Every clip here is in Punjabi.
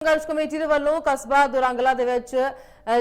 ਸੰਘਰਸ਼ ਕਮੇਟੀ ਦੇ ਵੱਲੋਂ ਕਸਬਾ ਦੁਰੰਗਲਾ ਦੇ ਵਿੱਚ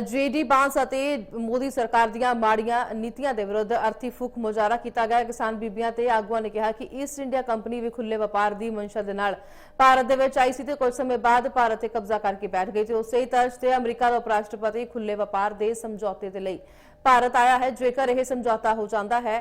ਜੀਡੀ ਬਾਂਸ ਅਤੇ ਮੋਦੀ ਸਰਕਾਰ ਦੀਆਂ ਮਾੜੀਆਂ ਨੀਤੀਆਂ ਦੇ ਵਿਰੁੱਧ ਅਰਥੀ ਫੂਕ ਮੁਜ਼ਾਹਰਾ ਕੀਤਾ ਗਿਆ। ਕਿਸਾਨ ਬੀਬੀਆਂ ਤੇ ਆਗੂਆਂ ਨੇ ਕਿਹਾ ਕਿ ਈਸਟ ਇੰਡੀਆ ਕੰਪਨੀ ਵੀ ਖੁੱਲੇ ਵਪਾਰ ਦੀ ਮਨਸ਼ਾ ਦੇ ਨਾਲ ਭਾਰਤ ਦੇ ਵਿੱਚ ਆਈ ਸੀ ਤੇ ਕੁਝ ਸਮੇਂ ਬਾਅਦ ਭਾਰਤ ਤੇ ਕਬਜ਼ਾ ਕਰਕੇ ਬੈਠ ਗਈ ਤੇ ਉਸੇ ਹੀ ਤਰ੍ਹਾਂ ਤੇ ਅਮਰੀਕਾ ਦਾ ਉਪ ਰਾਸ਼ਟਰਪਤੀ ਖੁੱਲੇ ਵਪਾਰ ਦੇ ਸਮਝੌਤੇ ਦੇ ਲਈ ਭਾਰਤ ਆਇਆ ਹੈ। ਜੇਕਰ ਇਹ ਸਮਝੌਤਾ ਹੋ ਜਾਂਦਾ ਹੈ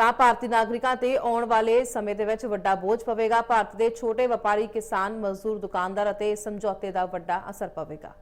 ਤਾਂ ਭਾਰਤੀ ਨਾਗਰਿਕਾਂ ਤੇ ਆਉਣ ਵਾਲੇ ਸਮੇਂ ਦੇ ਵਿੱਚ ਵੱਡਾ ਬੋਝ ਪਵੇਗਾ। ਭਾਰਤ ਦੇ ਛੋਟੇ ਵਪਾਰੀ ਕਿਸਾਨ, ਮਜ਼ਦੂਰ, ਦੁਕਾਨਦਾਰ ਅਤੇ ਸਮਝੌਤੇ ਦਾ ਵੱਡਾ ਅਸਰ ਪਵੇਗਾ।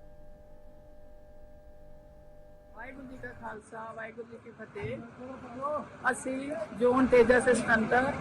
ਵਾਹਿਗੁਰੂ ਜੀ ਕਾ ਖਾਲਸਾ, ਵਾਹਿਗੁਰੂ ਜੀ ਕੀ ਫਤਿਹ। ਅਸੀਂ ਜ਼ੋਨ ਤੇਜਾ ਸਿਸਟੰਤਰ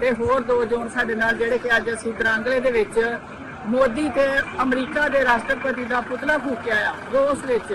ਤੇ ਹੋਰ ਦੋ ਜ਼ੋਨ ਸਾਡੇ ਨਾਲ ਜਿਹੜੇ ਕਿ ਅੱਜ ਅਸੀਂ ਦਰਾਂਗਲੇ ਦੇ ਵਿੱਚ ਮੋਦੀ ਤੇ ਅਮਰੀਕਾ ਦੇ ਰਾਸ਼ਟਰਪਤੀ ਦਾ ਪੁਤਲਾ ਫੂਕਿਆ ਆ। ਰੋਸ ਵਿੱਚ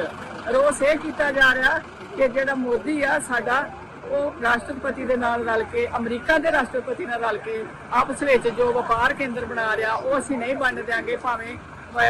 ਰੋਸ ਇਹ ਕੀਤਾ ਜਾ ਰਿਹਾ ਕਿ ਜਿਹੜਾ ਮੋਦੀ ਆ, ਸਾਡਾ ਉਹ ਰਾਸ਼ਟਰਪਤੀ ਦੇ ਨਾਲ ਰਲ ਕੇ, ਅਮਰੀਕਾ ਦੇ ਰਾਸ਼ਟਰਪਤੀ ਨਾਲ ਰਲ ਕੇ, ਆਪਸ ਵਿੱਚ ਜੋ ਵਪਾਰ ਕੇਂਦਰ ਬਣਾ ਰਿਹਾ, ਉਹ ਅਸੀਂ ਨਹੀਂ ਬਣਨ ਦਿਆਂਗੇ, ਭਾਵੇਂ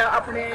ਆਪਣੇ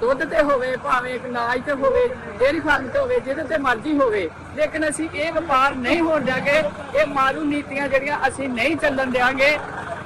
ਦੁੱਧ ਤੇ ਹੋਵੇ, ਭਾਵੇਂ ਇੱਕ ਨਾਜ ਤੇ ਹੋਵੇ, ਡੇਅਰੀ ਫਾਰਮ ਤੇ ਹੋਵੇ, ਜਿਹਦੇ ਤੇ ਮਰਜ਼ੀ ਹੋਵੇ। ਲੇਕਿਨ ਅਸੀਂ ਇਹ ਵਪਾਰ ਨਹੀਂ ਹੋਣ ਦਿਆਂਗੇ, ਇਹ ਮਾਰੂ ਨੀਤੀਆਂ ਜਿਹੜੀਆਂ ਅਸੀਂ ਨਹੀਂ ਚੱਲਣ ਦਿਆਂਗੇ।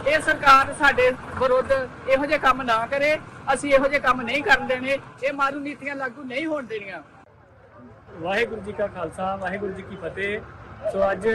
ਇਹ ਸਰਕਾਰ ਸਾਡੇ ਵਿਰੁੱਧ ਇਹੋ ਜਿਹੇ ਕੰਮ ਨਾ ਕਰੇ, ਅਸੀਂ ਇਹੋ ਜਿਹੇ ਕੰਮ ਨਹੀਂ ਕਰਨ ਦੇਣੇ, ਇਹ ਮਾਰੂ ਨੀਤੀਆਂ ਲਾਗੂ ਨਹੀਂ ਹੋਣ ਦੇਣੀਆਂ। ਵਾਹਿਗੁਰੂ ਜੀ ਕਾ ਖਾਲਸਾ, ਵਾਹਿਗੁਰੂ ਜੀ ਕੀ ਫਤਿਹ। ਸੋ ਅੱਜ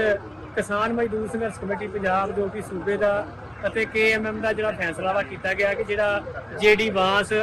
ਕਿਸਾਨ ਮਜ਼ਦੂਰ ਸੰਘਰਸ਼ ਕਮੇਟੀ ਪੰਜਾਬ ਜੋ ਕਿ ਸੂਬੇ ਦਾ ਅਤੇ ਕੇਐਮਐਮ ਦਾ ਜਿਹੜਾ ਫੈਸਲਾ ਵਾ ਕੀਤਾ ਗਿਆ ਕਿ ਜਿਹੜਾ ਜੇਡੀ ਵਾਂਸ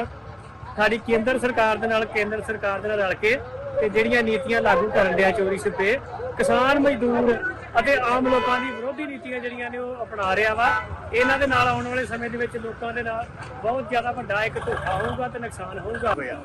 ਸਾਡੀ ਕੇਂਦਰ ਸਰਕਾਰ ਦੇ ਨਾਲ, ਕੇਂਦਰ ਸਰਕਾਰ ਦੇ ਨਾਲ ਰਲ ਕੇ ਤੇ ਜਿਹੜੀਆਂ ਨੀਤੀਆਂ ਲਾਗੂ ਕਰਨ ਡਿਆ ਚੋਰੀ ਛਿਪੇ ਕਿਸਾਨ ਮਜ਼ਦੂਰ ਅਤੇ ਆਮ ਲੋਕਾਂ ਦੀ ਵਿਰੋਧੀ ਨੀਤੀਆਂ ਜਿਹੜੀਆਂ ਨੇ ਉਹ ਅਪਣਾ ਰਿਹਾ ਵਾ। ਇਹਨਾਂ ਦੇ ਨਾਲ ਆਉਣ ਵਾਲੇ ਸਮੇਂ ਦੇ ਵਿੱਚ ਲੋਕਾਂ ਦੇ ਨਾਲ ਬਹੁਤ ਜ਼ਿਆਦਾ ਵੱਡਾ ਇੱਕ ਧੋਖਾ ਹੋਊਗਾ ਤੇ ਨੁਕਸਾਨ ਹੋਊਗਾ। ਹੋਇਆ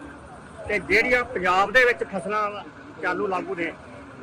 ਤੇ ਜਿਹੜੀਆਂ ਪੰਜਾਬ ਦੇ ਵਿੱਚ ਫਸਲਾਂ ਚਾਲੂ ਲਾਗੂ ਨੇ।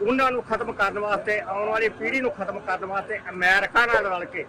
ਉਹਨਾਂ ਨੂੰ ਖਤਮ ਕਰਨ ਵਾਸਤੇ, ਆਉਣ ਵਾਲੀ ਪੀੜ੍ਹੀ ਨੂੰ ਖਤਮ ਕਰਨ ਵਾਸਤੇ ਅਮਰੀਕਾ ਨਾਲ ਰਲ ਕੇ,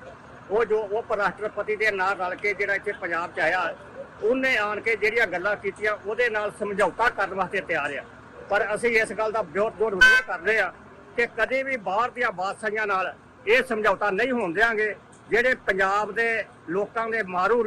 ਉਹ ਜੋ ਉਪ ਰਾਸ਼ਟਰਪਤੀ ਦੇ ਨਾਲ ਰਲ ਕੇ ਜਿਹੜਾ ਇੱਥੇ ਪੰਜਾਬ 'ਚ ਆਇਆ, ਉਹਨੇ ਆਣ ਕੇ ਜਿਹੜੀਆਂ ਗੱਲਾਂ ਕੀਤੀਆਂ, ਉਹਦੇ ਨਾਲ ਸਮਝੌਤਾ ਕਰਨ ਵਾਸਤੇ ਤਿਆਰ ਆ। ਪਰ ਅਸੀਂ ਇਸ ਗੱਲ ਦਾ ਬਹੁਤ ਜ਼ੋਰ ਵਿਰੋਧ ਕਰਦੇ ਆ ਕਿ ਕਦੇ ਵੀ ਬਾਹਰ ਦੀਆਂ ਬਾਦਸ਼ਾਹੀਆਂ ਨਾਲ ਇਹ ਸਮਝੌਤਾ ਨਹੀਂ ਹੋਣ ਦਿਆਂਗੇ, ਜਿਹੜੇ ਪੰਜਾਬ ਦੇ ਲੋਕਾਂ ਦੇ ਮਾਰੂ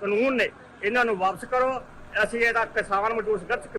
ਕਾਨੂੰਨ ਨੇ, ਇਹਨਾਂ ਨੂੰ ਵਾਪਸ ਕਰੋ। ਅਸੀਂ ਇਹਦਾ ਕਿਸਾਨ ਮਜ਼ਦੂਰ ਸੰਘਰਸ਼